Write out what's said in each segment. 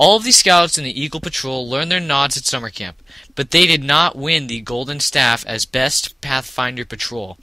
All of the scouts in the Eagle Patrol learned their nods at summer camp, but they did not win the Golden Staff as Best Pathfinder Patrol.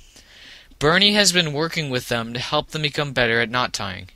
Bernie has been working with them to help them become better at knot tying.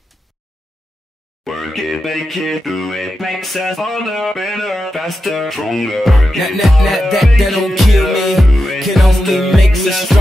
Work it, make it, do it, makes us harder, better, faster, stronger. That, that, that, that, that don't kill me, can only make us stronger.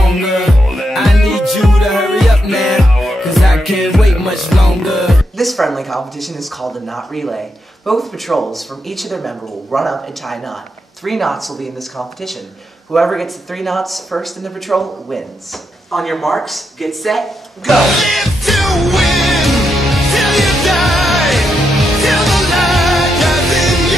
Can't wait much longer. This friendly competition is called a knot relay. Both patrols from each of their member will run up and tie a knot. Three knots will be in this competition. Whoever gets the three knots first in the patrol wins. On your marks, get set, go!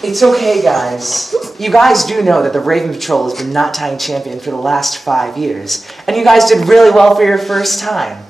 It's okay, guys. You guys do know that the Raven Patrol has been knot tying champion for the last five years, and you guys did really well for your first time.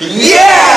Yeah!